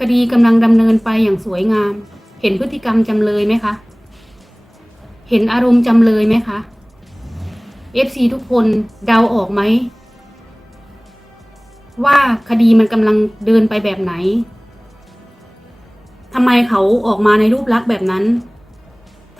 คดีกำลังดำเนินไปอย่างสวยงาม เห็นพฤติกรรมจำเลยไหมคะ เห็นอารมณ์จำเลยไหมคะ FC ทุกคนเดาออกไหม ว่าคดีมันกำลังเดินไปแบบไหนทำไมเขาออกมาในรูปลักษณ์แบบนั้น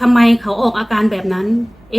ทำไมเขาออกอาการแบบนั้น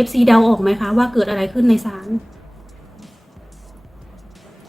FC เดาออกไหมคะ ว่าเกิดอะไรขึ้นในศาล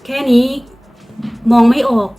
แค่นี้มองไม่ออก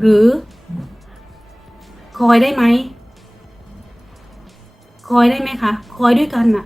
หรือ คอยได้ไหม คอยได้ไหมคะ คอยด้วยกันน่ะ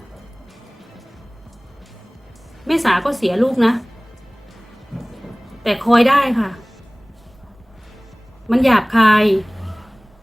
แม่สาก็เสียลูกนะ แต่คอยได้ค่ะ มันหยาบคาย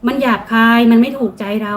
มันหยาบคาย มันไม่ถูกใจเรา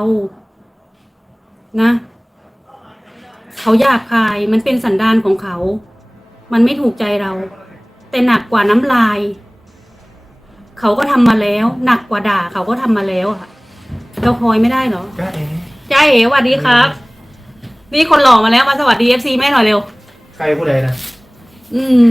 นะ เขาหยาบคาย มันเป็นสันดานของเขา มันไม่ถูกใจเรา แต่หนักกว่าน้ำลาย เขาก็ทำมาแล้ว หนักกว่าด่าเขาก็ทำมาแล้วอะเราคอยไม่ได้เหรอจ้าเอ๋จ้าเอ๋สวัสดีครับ นี่คนหล่อมาแล้วมาสวัสดีเอฟซีแม่หน่อยเร็ว ใครผู้ใดนะอืม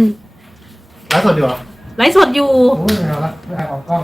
ไลฟ์สดอยู่เหรอไลฟ์สดอยู่ โอ้ยเอาละไม่เอาออกกล้อง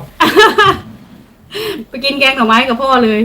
ไปกินแกงหน่อไม้กับพ่อเลย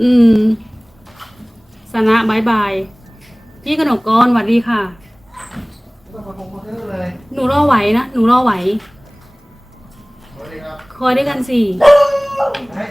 อืม สนะบายบาย พี่กนกกรสวัสดีค่ะต้องมาคงมาซื้อเลย หนูรอไหวนะ หนูรอไหวสวัสดี คอยด้วยกันสิเฮ้ย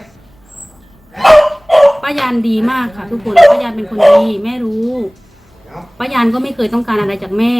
ป้ายานดีมากค่ะ ทุกคนป้ายานเป็นคนดีแม่รู้ป้ายานก็ไม่เคยต้องการอะไรจากแม่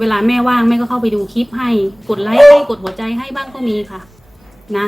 เวลาแม่ว่างแม่ก็เข้าไปดูคลิปให้ กดไลค์ให้กดหัวใจให้บ้างก็มีค่ะ นะ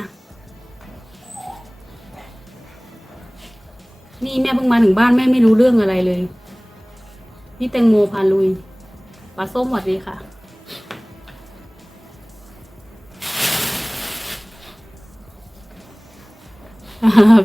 นี่แม่เพิ่งมาถึงบ้านแม่ไม่รู้เรื่องอะไรเลยพี่แตงโมพาลุยปลาส้มสวัสดีค่ะ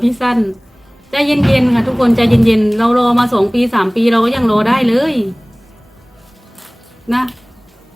พี่สั้นใจเย็นๆค่ะ ทุกคนใจเย็นๆเรารอมาสองปีสามปีเราก็ยังรอได้เลย นะ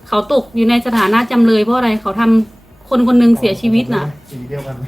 เขาตกอยู่ในสถานะจำเลยเพราะอะไรเขาทำคนคนหนึ่งเสียชีวิตน่ะ สีเดียวกันไหม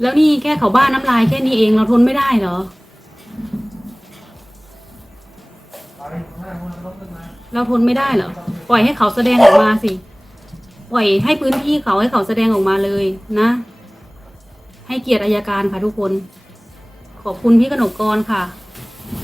แล้วนี่แค่เขาบ้าน้ำลายแค่นี้เองเราทนไม่ได้เหรอ เอาเลยข้างหน้าข้างหน้ารถขึ้นมาเราทนไม่ได้เหรอ ปล่อยให้เขาแสดงออกมาสิ ปล่อยให้พื้นที่เขาให้เขาแสดงออกมาเลยนะ ให้เกียรติอายการค่ะทุกคน ขอบคุณพี่กนกกรค่ะ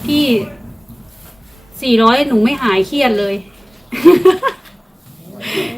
ที่สี่ร้อยหนูไม่หายเครียดเลย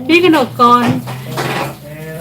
พี่กนกกร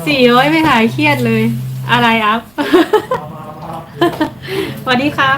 สี่ร้อยไม่หายเครียดเลย อะไรอัพสวัสดีค่ะ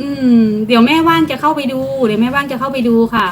อืม เดี๋ยวแม่ว่างจะเข้าไปดู เดี๋ยวแม่ว่างจะเข้าไปดูค่ะ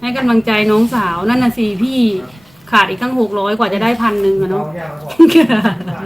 ให้กำลังใจน้องสาวนั่นน่ะสิพี่ ขาดอีกตั้งหกร้อยกว่าจะได้พันหนึ่งอะเอาเนาะอย่างละ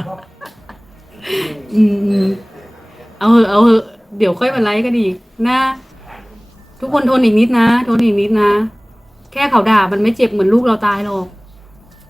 บอกอืมเอาเหอะเอาเหอะเดี๋ยวค่อยมาไลฟ์กันอีกนะทุกคนทนอีกนิดนะทนอีกนิดนะ แค่เขาด่ามันไม่เจ็บเหมือนลูกเราตายหรอก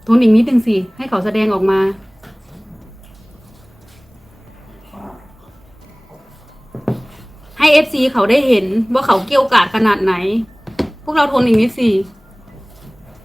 ทนอีกนิดนึงสิ ให้เขาแสดงออกมาให้เอฟซีเขาได้เห็นว่าเขาเกี่ยวกาดขนาดไหน พวกเราทนอีกนิดสิ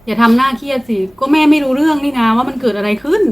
อย่าทำหน้าเครียดสิ ก็แม่ไม่รู้เรื่องนี่นะว่ามันเกิดอะไรขึ้น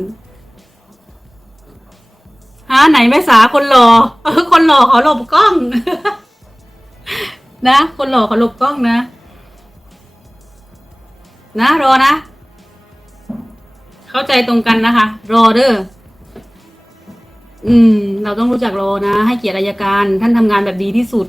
ฮะไหนแม่สาคนหล่อเออคนหล่อเขาหลบกล้อง นะ คนหล่อเขาหลบกล้องนะ นะ รอนะ เข้าใจตรงกันนะคะ รอเด้ออืม เราต้องรู้จักรอนะ ให้เกียรติอายการ ท่านทำงานแบบดีที่สุด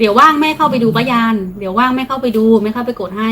เดี๋ยวว่างแม่เข้าไปดูป้ายาน เดี๋ยวว่างแม่เข้าไปดูแม่เข้าไปกดให้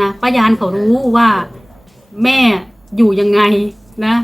นะป้ายานเขารู้ว่าแม่อยู่ยังไงนะ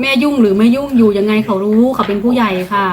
แม่ยุ่งหรือไม่ยุ่งอยู่ยังไงเขารู้เขาเป็นผู้ใหญ่ค่ะ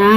นะ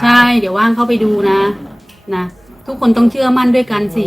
ใช่ เดี๋ยวว่างเข้าไปดูนะ นะทุกคนต้องเชื่อมั่นด้วยกันสิ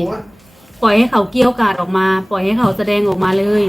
ปล่อยให้เขาเกี้ยวกาดออกมา ปล่อยให้เขาแสดงออกมาเลย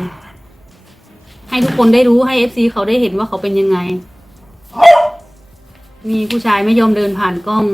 ให้ทุกคนได้รู้ให้เอฟซีเขาได้เห็นว่าเขาเป็นยังไง มีผู้ชายไม่ยอมเดินผ่านกล้อง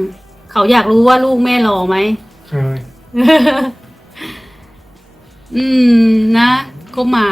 เขาอยากรู้ว่าลูกแม่หล่อไหมเคยอืมนะคบหมา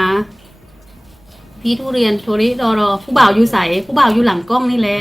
พี่ทุเรียนโทริรอรอ ผู้บ่าวอยู่ใส ผู้บ่าวอยู่หลังกล้องนี่แหละ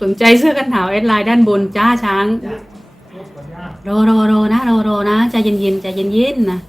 สนใจเสื้อกันหนาวแอดไลน์ด้านบนจ้าช้างรถก่อนย่างรอรอรอนะรอรอนะใจเย็นๆใจเย็นๆนะ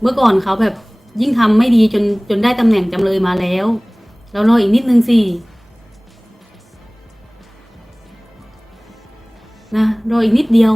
เมื่อก่อนเขาแบบยิ่งทำไม่ดีจนจนได้ตำแหน่งจำเลยมาแล้ว เรารออีกนิดนึงสิ นะรออีกนิดเดียว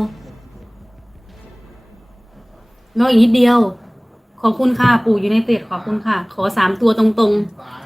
รออีกนิดเดียว ขอบคุณค่ะ ปู่อยู่ในเตดขอบคุณค่ะ ขอสามตัวตรง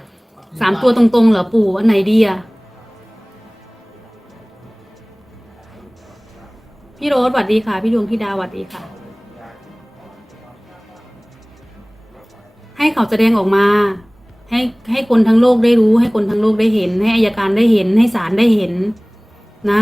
ๆสามตัวตรงๆเหรอปู่อันไหนดีอะพี่โรสสวัสดีค่ะ พี่ดวงพี่ดาวสวัสดีค่ะ ให้เขาแสดงออกมา ให้ให้คนทั้งโลกได้รู้ ให้คนทั้งโลกได้เห็น ให้อายการได้เห็น ให้ศาลได้เห็นนะ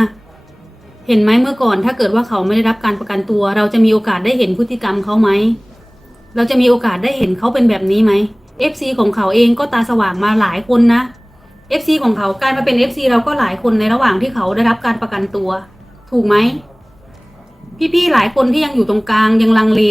เห็นไหมเมื่อก่อนถ้าเกิดว่าเขาไม่ได้รับการประกันตัว เราจะมีโอกาสได้เห็นพฤติกรรมเขาไหม เราจะมีโอกาสได้เห็นเขาเป็นแบบนี้ไหม FC ของเขาเองก็ตาสว่างมาหลายคนนะ FC ของเขากลายมาเป็น FC เราก็หลายคนในระหว่างที่เขาได้รับการประกันตัว ถูกไหมพี่ๆหลายคนที่ยังอยู่ตรงกลางยังลังเล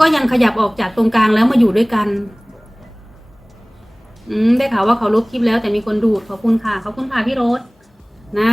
ก็ยังขยับออกจากตรงกลางแล้วมาอยู่ด้วยกัน อืมได้ข่าวว่าเขาลบคลิปแล้วแต่มีคนดูดขอบคุณค่ะขอบคุณค่ะพี่โรสนะ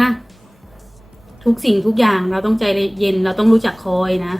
ทุกสิ่งทุกอย่างเราต้องใจเย็นเราต้องรู้จักคอยนะ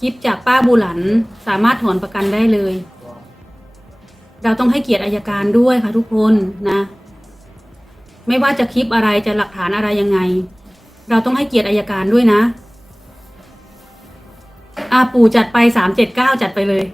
คลิปจากป้าบูหลันสามารถถอนประกันได้เลย เราต้องให้เกียรติอายการด้วยค่ะทุกคนนะ ไม่ว่าจะคลิปอะไรจะหลักฐานอะไรยังไง เราต้องให้เกียรติอายการด้วยนะอาปู่จัดไปสามเจ็ดเก้าจัดไปเลย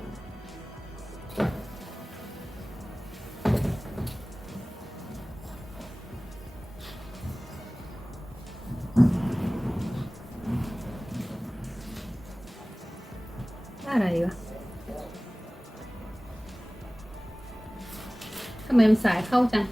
อะไรวะทำไมมันสายเข้าจัง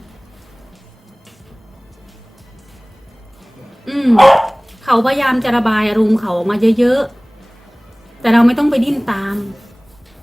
อืม เขาพยายามจะระบายอารมณ์เขาออกมาเยอะๆ แต่เราไม่ต้องไปดิ้นตาม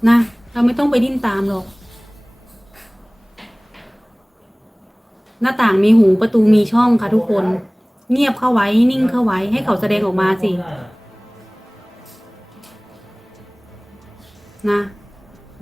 นะ เราไม่ต้องไปดิ้นตามหรอก หน้าต่างมีหูประตูมีช่องค่ะทุกคน เงียบเข้าไว้นิ่งเข้าไว้ให้เขาแสดงออกมาสิ นะ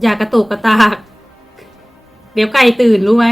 อย่ากระตุกกระตาก เดี๋ยวไก่ตื่นรู้ไหม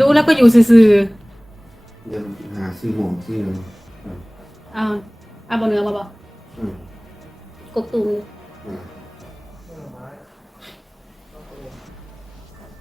รู้แล้วก็อยู่ซื่อเดี๋ยวหาซื้อห่วงซื้ออะไรๆเอาเอาบนเนื้อมาบอกอืมกบตูมอ่า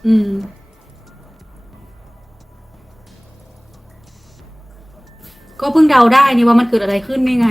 อืม ก็เพิ่งเดาได้นี่ว่ามันเกิดอะไรขึ้นได้ไง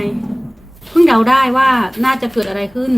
เพิ่งเดาได้ว่าน่าจะเกิดอะไรขึ้น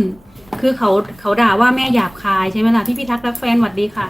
คือเขาเขาด่าว่าแม่หยาบคายใช่ไหมล่ะพี่พิทักษ์รักแฟนหวัดดีค่ะ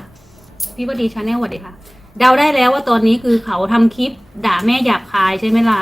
พี่วดีชาแนลหวัดดีค่ะ เดาได้แล้วว่าตอนนี้คือเขาทำคลิปด่าแม่หยาบคายใช่ไหมล่ะ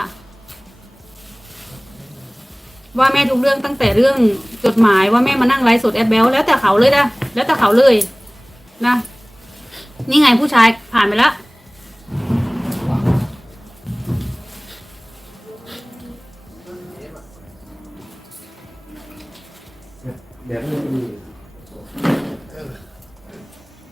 ว่าแม่ทุกเรื่องตั้งแต่เรื่องจดหมายว่าแม่มานั่งไลฟ์สดแอดเบลแล้วแต่เขาเลยนะแล้วแต่เขาเลยนะนี่ไงผู้ชายผ่านไปแล้ว แบบนี้มี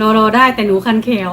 รอรอได้แต่หนูคันแขว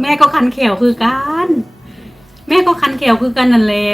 แม่ก็คันแขวคือกัน แม่ก็คันแขวคือกันนั่นแหละ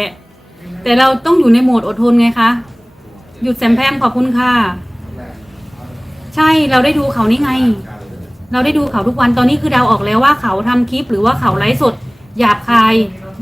แต่เราต้องอยู่ในโหมดอดทนไงคะหยุดแซมแพมขอบคุณค่ะ ใช่เราได้ดูเขานี่ไง เราได้ดูเขาทุกวันตอนนี้คือดาวออกแล้วว่าเขาทำคลิป หรือว่าเขาไลฟ์สดหยาบคาย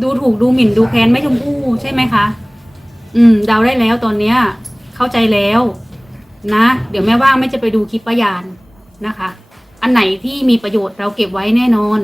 ดูถูกดูหมิ่นดูแค้นไม่ชมพู่ใช่ไหมคะ อืม ดาวได้แล้วตอนเนี้ย เข้าใจแล้วนะ เดี๋ยวแม่ว่างไม่จะไปดูคลิปประยานนะคะ อันไหนที่มีประโยชน์เราเก็บไว้แน่นอน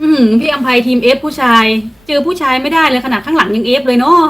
อืมพี่อัมภัยทีมเอฟผู้ชาย เจอผู้ชายไม่ได้เลยขนาดข้างหลังยังเอฟเลยเนาะ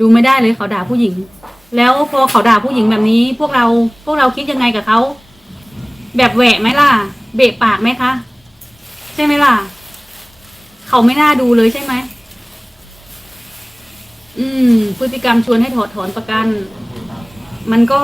ดูไม่ได้เลยเขาด่าผู้หญิง แล้วพอเขาด่าผู้หญิงแบบนี้ พวกเราพวกเราคิดยังไงกับเขาแบบแหวะไหมล่ะ เบะปากไหมคะ ใช่ไหมล่ะ เขาไม่น่าดูเลยใช่ไหม อืม พฤติกรรมชวนให้ถอดถอนประกัน มันก็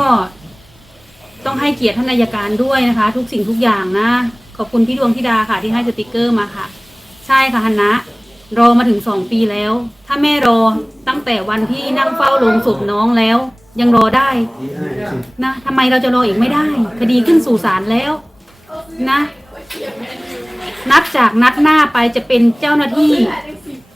ต้องให้เกียรติท่านอายการด้วยนะคะ ทุกสิ่งทุกอย่างนะ ขอบคุณพี่ดวงธิดาค่ะ ที่ให้สติกเกอร์มาค่ะ ใช่ค่ะฮันนะ รอมาถึงสองปีแล้ว ถ้าแม่รอตั้งแต่วันที่นั่งเฝ้าโรงศพน้องแล้ว ยังรอได้ นะทำไมเราจะรออีกไม่ได้ คดีขึ้นสู่ศาลแล้ว นะ นับจากนัดหน้าไปจะเป็นเจ้าหน้าที่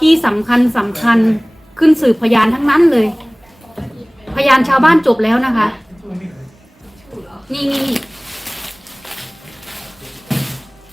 ที่สำคัญสำคัญ ขึ้นสืบพยานทั้งนั้นเลย พยานชาวบ้านจบแล้วนะคะ นี่นี่นี่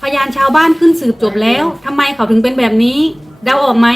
พยานชาวบ้านขึ้นสืบจบแล้วทำไมเขาถึงเป็นแบบนี้เดาออกไหม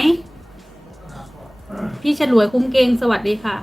พี่ฉลวยคุ้มเกงสวัสดีค่ะ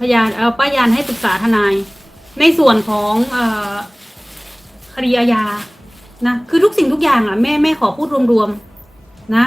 พยานเอาป้ายานให้ปรึกษาทนาย ในส่วนของอคดีอาญานะคือทุกสิ่งทุกอย่างอะแม่แม่ขอพูดรวมๆนะ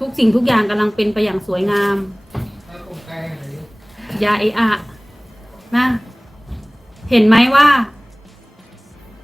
ทุกสิ่งทุกอย่างกำลังเป็นไปอย่างสวยงาม อย่าเอะอะนะเห็นไหมว่า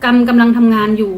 กรรมกำลังทำงานอยู่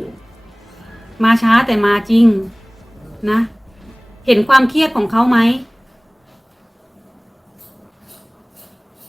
มาช้าแต่มาจริง นะ เห็นความเครียดของเขาไหม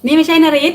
นี่ไม่ใช่นริศ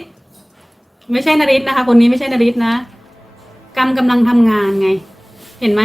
ไม่ใช่นริศนะคะ คนนี้ไม่ใช่นริศนะ กรรมกำลังทำงานไง เห็นไหม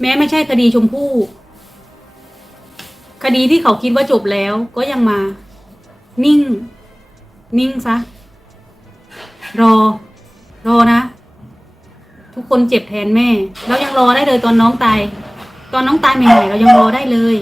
แม้ไม่ใช่คดีชมพู่ คดีที่เขาคิดว่าจบแล้วก็ยังมา นิ่ง นิ่งซะ รอ รอนะ ทุกคนเจ็บแทนแม่ เรายังรอได้เลยตอนน้องตาย ตอนน้องตายใหม่ๆเรายังรอได้เลย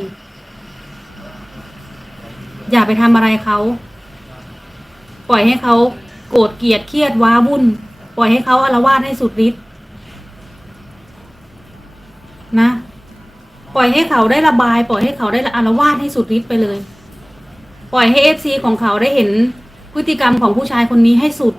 อย่าไปทำอะไรเขา ปล่อยให้เขาโกรธเกลียดเครียดว้าวุ่น ปล่อยให้เขาอาละวาดให้สุดฤทธิ์นะ ปล่อยให้เขาได้ระบาย ปล่อยให้เขาได้อาละวาดให้สุดฤทธิ์ไปเลย ปล่อยให้เอฟซีของเขาได้เห็นพฤติกรรมของผู้ชายคนนี้ให้สุด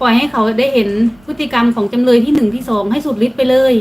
ปล่อยให้เขาได้เห็นพฤติกรรมของจำเลยที่หนึ่งที่สองให้สุดฤทธิ์ไปเลย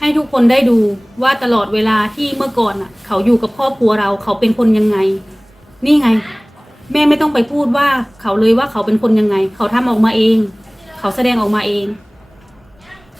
ให้ทุกคนได้ดูว่าตลอดเวลาที่เมื่อก่อนอะ เขาอยู่กับครอบครัวเราเขาเป็นคนยังไง นี่ไง แม่ไม่ต้องไปพูดว่าเขาเลยว่าเขาเป็นคนยังไง เขาทำออกมาเอง เขาแสดงออกมาเอง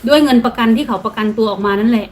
ด้วยเงินประกันที่เขาประกันตัวออกมานั่นแหละ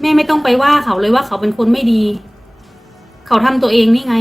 แม่ไม่ต้องไปว่าเขาเลยว่าเขาเป็นคนไม่ดี เขาทำตัวเองนี่ไง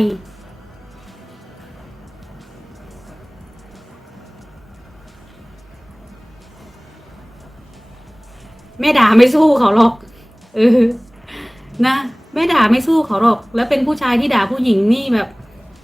แม่ด่าไม่สู้เขาหรอก เออ นะแม่ด่าไม่สู้เขาหรอก แล้วเป็นผู้ชายที่ด่าผู้หญิงนี่แบบ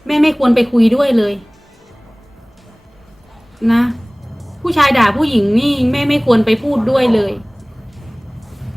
แม่ไม่ควรไปคุยด้วยเลย นะ ผู้ชายด่าผู้หญิงนี่แม่ไม่ควรไปพูดด้วยเลย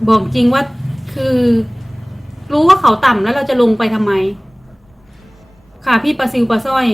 บอกจริงว่าคือ รู้ว่าเขาต่ำแล้วเราจะลงไปทำไม ค่ะพี่ปลาซิวปลาสร้อย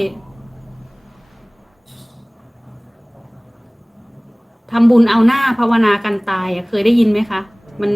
ทำบุญเอาหน้าภาวนากันตายอะเคยได้ยินไหมคะ มัน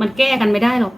มันแก้กันไม่ได้หรอก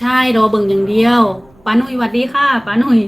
ใช่รอเบิ่งอย่างเดียวป้าหนุ่ยหวัดดีค่ะป้าหนุ่ย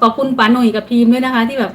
ขอบคุณป้าหนุ่ยกับทีมด้วยนะคะ ที่แบบ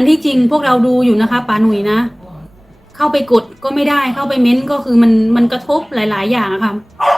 อันที่จริงพวกเราดูอยู่นะคะป้าหนุ่ยนะ เข้าไปกดก็ไม่ได้เข้าไปเม้นก็คือมันมันกระทบหลาย ๆ อย่างอะค่ะ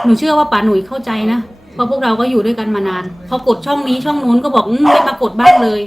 หนูเชื่อว่าป้าหนุ่ยเข้าใจนะเพราะพวกเราก็อยู่ด้วยกันมานานพอกดช่องนี้ช่องนู้นก็บอกอืมไม่มากดบ้างเลย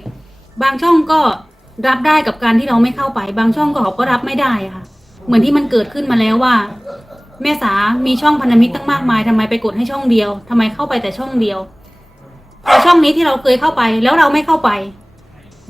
บางช่องก็รับได้กับการที่เราไม่เข้าไป บางช่องก็เขาก็รับไม่ได้อะค่ะ เหมือนที่มันเกิดขึ้นมาแล้วว่า แม่สามีช่องพันธมิตรตั้งมากมายทำไมไปกดให้ช่องเดียวทำไมเข้าไปแต่ช่องเดียวพอช่องนี้ที่เราเคยเข้าไปแล้วเราไม่เข้าไป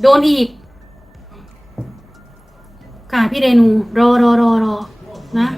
โดนอีก ค่ะพี่เรนูรอรอรอรอนะ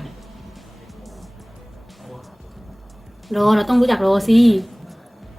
รอเราต้องรู้จักรอสิ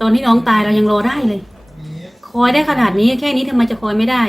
ตอนที่น้องตายเรายังรอได้เลย คอยได้ขนาดนี้แค่นี้ทำไมจะคอยไม่ได้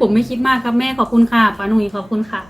ผมไม่คิดมากครับแม่ขอบคุณค่ะป้าหนุ่ยขอบคุณค่ะ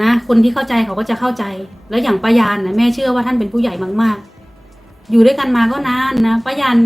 นะคนที่เข้าใจเขาก็จะเข้าใจ แล้วอย่างป้ายานนะแม่เชื่อว่าท่านเป็นผู้ใหญ่มากๆ อยู่ด้วยกันมาก็นานนะป้ายาน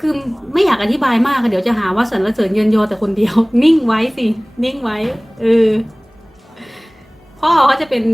คือไม่อยากอธิบายมากอะเดี๋ยวจะหาว่าสรรเสริญเยินยอแต่คนเดียว นิ่งไว้สิ นิ่งไว้ เออ พ่อเขาจะเป็น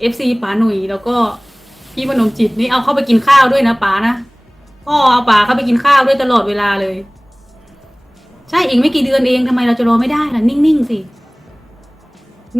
เอฟซีป๋าหนุ่ยแล้วก็พี่มนมจิตนี่เอาเข้าไปกินข้าวด้วยนะป๋านะพ่อเอาป๋าเข้าไปกินข้าวด้วยตลอดเวลาเลย ใช่อีกไม่กี่เดือนเองทำไมเราจะรอไม่ได้ล่ะ นิ่งๆสิ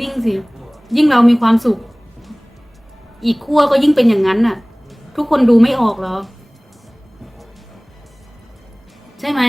นิ่งสิ ยิ่งเรามีความสุข อีกขั้วก็ยิ่งเป็นอย่างนั้นน่ะ ทุกคนดูไม่ออกเหรอ ใช่ไหม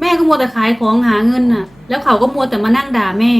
แม่ก็มัวแต่ขายของหาเงินน่ะ แล้วเขาก็มัวแต่มานั่งด่าแม่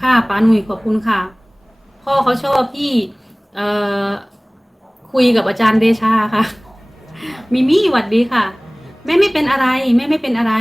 ค่ะป้าหนุ่ยขอบคุณค่ะ พ่อเขาชอบที่เอ่อคุยกับอาจารย์เดชาค่ะ มิมี่หวัดดีค่ะ แม่ไม่เป็นอะไร แม่ไม่เป็นอะไร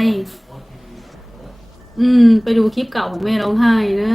อืม ไปดูคลิปเก่าของแม่ร้องไห้นะ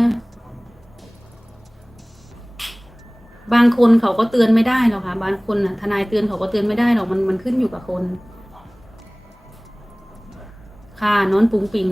บางคนเขาก็เตือนไม่ได้หรอกค่ะ บางคนน่ะทนายเตือนเขาก็เตือนไม่ได้หรอกมันมันขึ้นอยู่กับคน ค่ะนอนปุ๋งปิง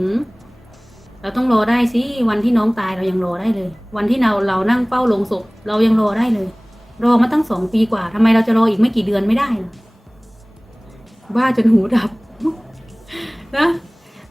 เราต้องรอได้สิวันที่น้องตายเรายังรอได้เลย วันที่เราเรานั่งเฝ้าลงศพเรายังรอได้เลย รอมาตั้งสองปีกว่าทำไมเราจะรออีกไม่กี่เดือนไม่ได้ล่ะบ้าจนหูดับนะ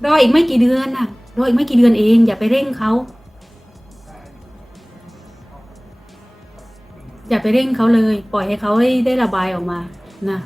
รออีกไม่กี่เดือนน่ะ รออีกไม่กี่เดือนเอง อย่าไปเร่งเขา อย่าไปเร่งเขาเลย ปล่อยให้เขาได้ระบายออกมานะ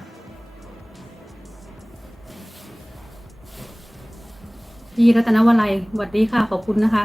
พี่รัตนวลัยสวัสดีค่ะ ขอบคุณนะคะ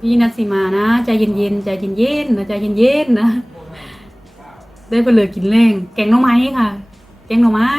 พี่นัทสิมานะ ใจเย็นๆ ใจเย็นๆนะใจเย็นๆนะ ได้ไปเลยกินแรงแกงหน่อไม้ค่ะ แกงหน่อไม้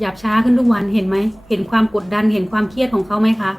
หยาบช้าขึ้นทุกวันเห็นไหม เห็นความกดดัน เห็นความเครียดของเขาไหมคะ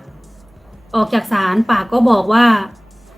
ออกจากศาลปากก็บอกว่า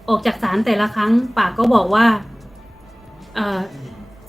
ออกจากศาลแต่ละครั้งปากก็บอกว่า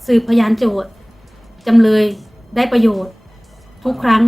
สืบพยานโจทย์จำเลยได้ประโยชน์ ทุกครั้ง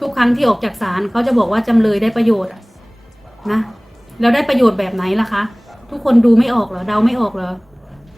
ทุกครั้งที่ออกจากศาลเขาจะบอกว่าจำเลยได้ประโยชน์นะแล้วได้ประโยชน์แบบไหนล่ะคะ ทุกคนดูไม่ออกเหรอเดาไม่ออกเหรอ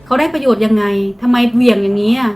เขาได้ประโยชน์ยังไงทำไมเหวี่ยงอย่างนี้อะ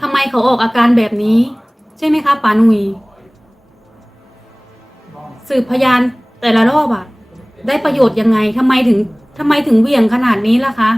ทำไมเขาออกอาการแบบนี้ ใช่ไหมคะปานุยสืบพยานแต่ละรอบอะ ได้ประโยชน์ยังไงทำไมถึงทำไมถึงเหวี่ยงขนาดนี้ล่ะคะ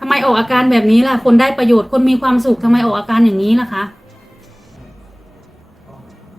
ทำไมออกอาการแบบนี้ล่ะ คนได้ประโยชน์คนมีความสุขทำไมออกอาการอย่างนี้ล่ะคะ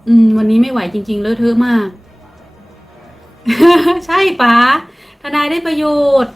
อืม วันนี้ไม่ไหวจริง ๆ เลอะเทอะมาก ใช่ป๋าทนายได้ประโยชน์